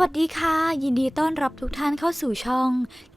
วัสดีค่ะ ยินดีต้อนรับทุกท่านเข้าสู่ช่อง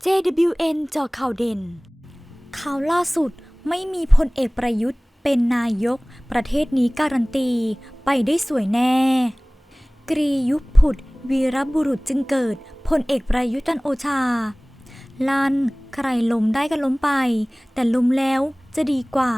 JWN จอข่าวเด่น ข่าวล่าสุดไม่มีพลเอกประยุทธ์ เป็นนายก ประเทศนี้การันตี ไปได้สวยแน่ กรียุคผุด วีรบุรุษจึงเกิดพลเอกประยุทธ์จันโอชา ลัน ใครล้มได้ก็ล้มไป แต่ล้มแล้วจะดีกว่า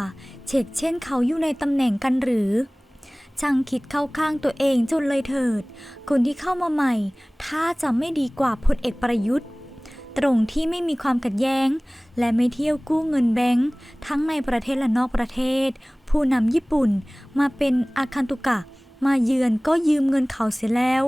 เช็คเช่นเขาอยู่ในตำแหน่งกันหรือช่างคิดเข้าข้างตัวเองจนเลยเถิด คนที่เข้ามาใหม่ ถ้าจะไม่ดีกว่าพลเอกประยุทธ์ ตรงที่ไม่มีความขัดแย้ง และไม่เที่ยวกู้เงินแบงค์ทั้งในประเทศและนอกประเทศ ผู้นำญี่ปุ่นมาเป็นอาคันตุกะ มาเยือนก็ยืมเงินเขาเสียแล้ว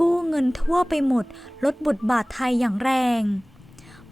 กู้เงินทั่วไปหมด ลดบทบาทไทยอย่างแรง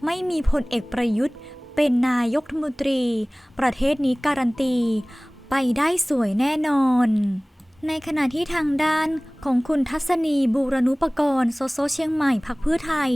ไม่มีพลเอกประยุทธ์ เป็นนายกรัฐมนตรี ประเทศนี้การันตี ไปได้สวยแน่นอน ในขณะที่ทางด้านของคุณทัศนีบูรณุปกรณ์โซโซเชียงใหม่พักเพื่อไทย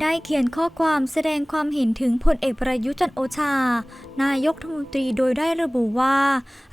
ได้เขียนข้อความแสดงความเห็นถึงพลเอกประยุจันโอชา นายกรัฐมนตรีโดยได้ระบุว่า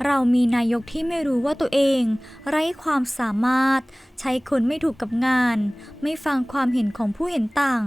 เรามีนายกที่ไม่รู้ว่าตัวเอง ไร้ความสามารถ ใช้คนไม่ถูกกับงาน ไม่ฟังความเห็นของผู้เห็นต่าง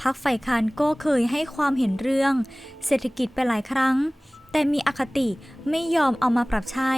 พักฝ่ายค้านก็เคยให้ความเห็นเรื่อง เศรษฐกิจไปหลายครั้ง แต่มีอคติไม่ยอมเอามาปรับใช้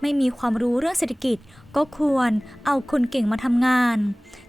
ไม่มีความรู้เรื่องเศรษฐกิจก็ควรเอาคนเก่งมาทำงาน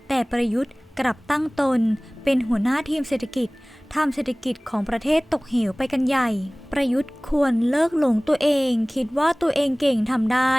แต่ประยุทธ์กลับตั้งตน เป็นหัวหน้าทีมเศรษฐกิจทำเศรษฐกิจของประเทศตกเหวไปกันใหญ่ ประยุทธ์ควรเลิกหลงตัวเอง คิดว่าตัวเองเก่งทำได้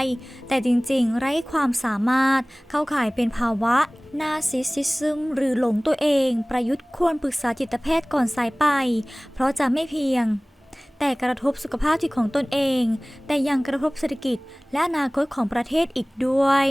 แต่จริงๆ ไร้ความสามารถเข้าข่ายเป็นภาวะนาซิสซิซึมหรือหลงตัวเอง ประยุทธ์ควรปรึกษาจิตแพทย์ก่อนสายไป เพราะจะไม่เพียง แต่กระทบสุขภาพจิตของตนเอง แต่ยังกระทบเศรษฐกิจและอนาคตของประเทศอีกด้วย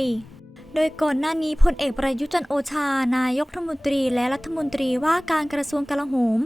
โดยก่อนหน้านี้พลเอกประยุจันโอชา นายกรัฐมนตรีและรัฐมนตรีว่าการกระทรวงกลาโหม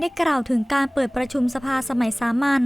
ได้กล่าวถึงการเปิดประชุมสภาสมัยสามัญ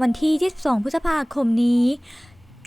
วันที่ 22 พฤษภาคมนี้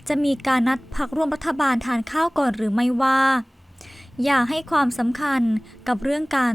จะมีการนัดพักร่วมรัฐบาลทานข้าวก่อนหรือไม่ว่า อย่าให้ความสำคัญกับเรื่องการ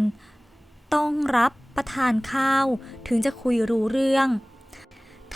ต้องรับประทานข้าวถึงจะคุยรู้เรื่อง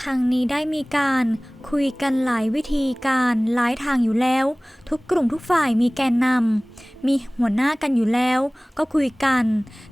ทางนี้ได้มีการคุยกันหลายวิธีการหลายทางอยู่แล้ว ทุกกลุ่มทุกฝ่ายมีแกนนำมีหัวหน้ากันอยู่แล้ว ก็คุยกัน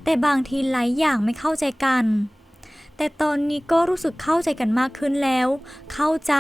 แต่บางทีหลายอย่างไม่เข้าใจกัน แต่ตอนนี้ก็รู้สึกเข้าใจกันมากขึ้นแล้ว เข้าใจ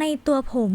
ในตัวผม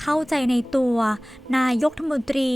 เข้าใจในตัว นายกรัฐมนตรี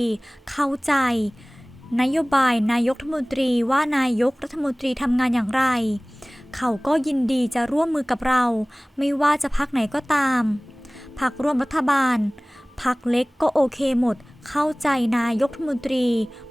เข้าใจ นโยบายนายกรัฐมนตรีว่านายกรัฐมนตรีทำงานอย่างไร เขาก็ยินดีจะร่วมมือกับเรา ไม่ว่าจะพักไหนก็ตามพักร่วมรัฐบาลพักเล็กก็โอเคหมด เข้าใจนายกรัฐมนตรี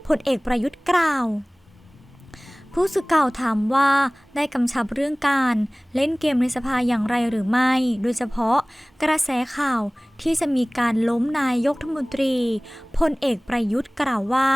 พลเอกประยุทธ์กล่าว ผู้สื่อข่าวถามว่าได้กำชับเรื่องการเล่นเกมในสภาอย่างไรหรือไม่ โดยเฉพาะกระแสข่าวที่จะมีการล้มนายกรัฐมนตรีพลเอกประยุทธ์กล่าวว่า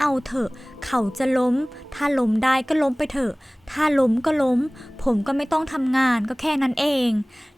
เอาเถอะ เขาจะล้ม ถ้าล้มได้ก็ล้มไปเถอะ ถ้าล้มก็ล้ม ผมก็ไม่ต้องทำงานก็แค่นั้นเอง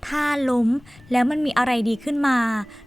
ถ้าล้มแล้วมันมีอะไรดีขึ้นมา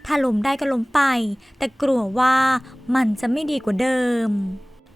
ถ้าล้มได้ก็ล้มไป แต่กลัวว่ามันจะไม่ดีกว่าเดิม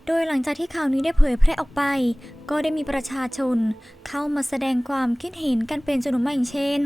โดยหลังจากที่ข่าวนี้ได้เผยแพร่ออกไป ก็ได้มีประชาชน เข้ามาแสดงความคิดเห็นกันเป็นจำนวนมากอย่างเช่น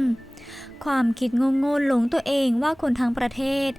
ความคิดโง่ๆหลงตัวเองว่าคนทั้งประเทศ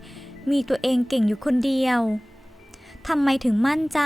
มีตัวเองเก่งอยู่คนเดียว ทำไมถึงมั่นใจ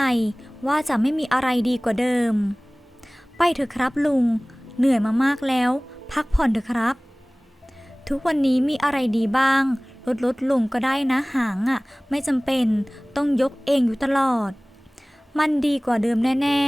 ว่าจะไม่มีอะไรดีกว่าเดิม ไปเถอะครับลุง เหนื่อยมามากแล้ว พักผ่อนเถอะครับ ทุกวันนี้มีอะไรดีบ้าง ลดลดลงก็ได้นะหางอะ่ะ ไม่จำเป็นต้องยกเองอยู่ตลอด มันดีกว่าเดิมแน่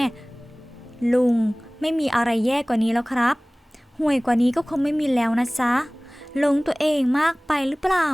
ๆ ลุงไม่มีอะไรแย่กว่านี้แล้วครับห่วยกว่านี้ก็คงไม่มีแล้วนะจ๊ะลงตัวเองมากไปหรือเปล่า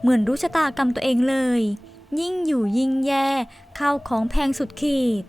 เหมือนรู้ชะตากรรมตัวเองเลย ยิ่งอยู่ยิ่งแย่ข้าวของแพงสุดขีด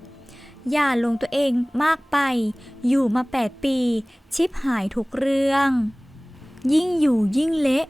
อย่าลงตัวเองมากไป อยู่มา 8 ปี ชิปหายทุกเรื่อง ยิ่งอยู่ยิ่งเละ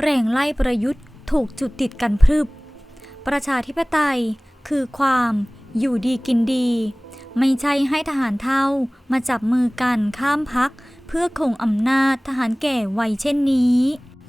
แรงไล่ประยุทธ์ถูกจุดติดกันพรึบ ประชาธิปไตยคือความอยู่ดีกินดี ไม่ใช่ให้ทหารเท่ามาจับมือกันข้ามพัก เพื่อคงอำนาจทหารแก่วัยเช่นนี้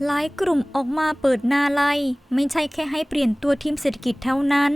หลายกลุ่มออกมาเปิดหน้าไล่ไม่ใช่แค่ให้เปลี่ยนตัวทีมเศรษฐกิจเท่านั้น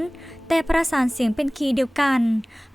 แต่ประสานเสียงเป็นคีย์เดียวกัน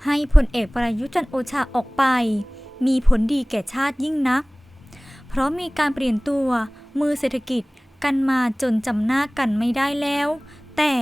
ให้พลเอกประยุจันโอชาออกไป มีผลดีแก่ชาติยิ่งนัก เพราะมีการเปลี่ยนตัวมือเศรษฐกิจกันมาจนจำหน้ากันไม่ได้แล้ว แต่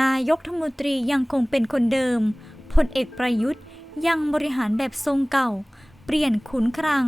นายกรัฐมนตรียังคงเป็นคนเดิมพลเอกประยุทธ์ยังบริหารแบบทรงเก่า เปลี่ยนขุนคลัง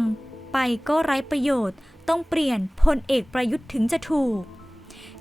ไปก็ไร้ประโยชน์ ต้องเปลี่ยนพลเอกประยุทธ์ถึงจะถูก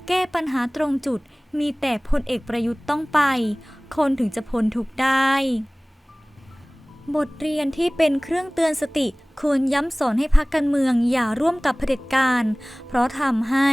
แก้ปัญหาตรงจุดมีแต่พลเอกประยุทธ์ต้องไป คนถึงจะพ้นทุกได้ บทเรียนที่เป็นเครื่องเตือนสติควรย้ำสอนให้พักการเมืองอย่าร่วมกับเผด็จการ เพราะทำให้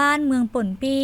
บ้านเมืองป่นปี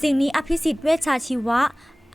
สิ่งนี้อภิสิทธิ์เวชชาชีวะ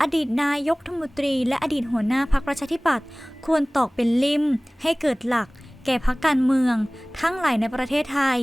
อดีตนายกรัฐมนตรี และอดีตหัวหน้าพรรคประชาธิปัตย์ควรตอกเป็นลิ่มให้เกิดหลัก แก่พักการเมือง ทั้งหลายในประเทศไทย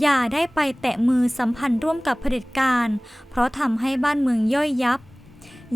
อย่าได้ไปแตะมือสัมพันธ์ร่วมกับเผด็จการ เพราะทำให้บ้านเมืองย่อยยับ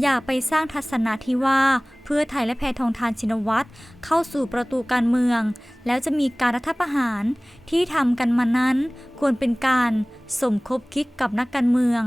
อย่าไปสร้างทัศนะที่ว่า เพื่อไทยและแพทองทานชินวัตรเข้าสู่ประตูการเมือง แล้วจะมีการรัฐประหารที่ทำกันมานั้น ควรเป็นการสมคบคิดกับนักการเมือง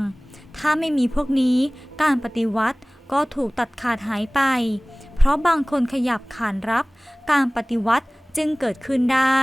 ถ้าไม่มีพวกนี้การปฏิวัติก็ถูกตัดขาดหายไป เพราะบางคนขยับขานรับ การปฏิวัติ จึงเกิดขึ้นได้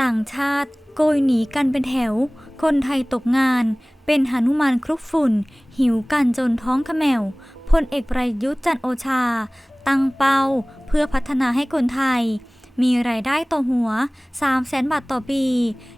ต่างชาติโกยหนีกันเป็นแถว คนไทยตกงาน เป็นหนุมานคลุกฝุ่น หิวกันจนท้องขมแมวพลเอกประยุทธ์จันโอชา ตั้งเป้าเพื่อพัฒนาให้คนไทย มีรายได้ต่อหัว3แสนบาทต่อปี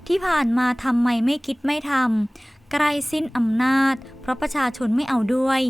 ที่ผ่านมาทำไมไม่คิดไม่ทำใกล้สิ้นอำนาจ เพราะประชาชนไม่เอาด้วย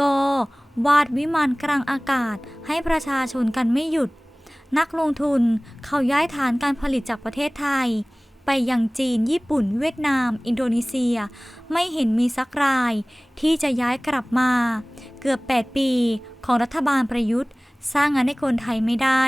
ก็วาดวิมานกลางอากาศให้ประชาชนกันไม่หยุด นักลงทุนเขาย้ายฐานการผลิตจากประเทศไทย ไปยังจีน ญี่ปุ่น เวียดนาม อินโดนีเซีย ไม่เห็นมีสักรายที่จะย้ายกลับมา เกือบ 8 ปีของรัฐบาลประยุทธ์ สร้างงานให้คนไทยไม่ได้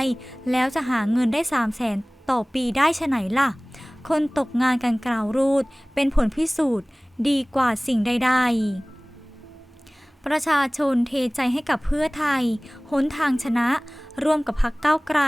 แล้วจะหาเงินได้ 3 0 0แสนต่อปีได้ชะไหนล่ะ คนตกงานกันกล่าวรูด เป็นผลพิสูจน์ดีกว่าสิ่งใดๆประชาชนเทใจให้กับเพื่อไทยหนทางชนะ ร่วมกับพักก้าวไกล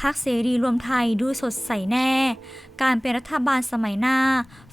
พักเสรีรวมไทยดูสดใสแน่ การเป็นรัฐบาลสมัยหน้า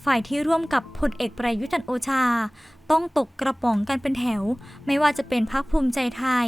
ฝ่ายที่ร่วมกับพลเอกประยุทธ์จันโอชา ต้องตกกระป๋องกันเป็นแถว ไม่ว่าจะเป็นพักภูมิใจไทย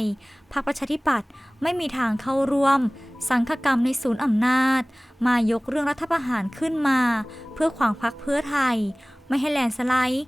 พักประชาธิปัตย์ไม่มีทางเข้าร่วม สังฆกรรมในศูนย์อำนาจ มายกเรื่องรัฐประหารขึ้นมา เพื่อขวางพักเพื่อไทย ไม่ให้แลนสไลด์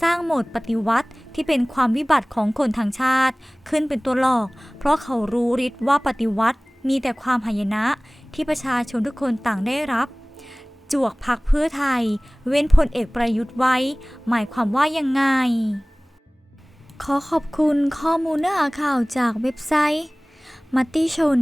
สร้างโหมดปฏิวัติที่เป็นความวิบัติของคนทางชาติ ขึ้นเป็นตัวหลอก เพราะเขารู้ฤทธิ์ว่าปฏิวัติมีแต่ความหายนะที่ประชาชนทุกคนต่างได้รับ จวกพักเพื่อไทย เว้นพลเอกประยุทธ์ไว้ หมายความว่ายังไง ขอขอบคุณข้อมูลเนื้อข่าวจากเว็บไซต์มัตติชน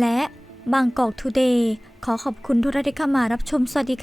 และบางกอกทูเดย์ขอขอบคุณทุกท่านที่เข้ามารับชมสวัสดี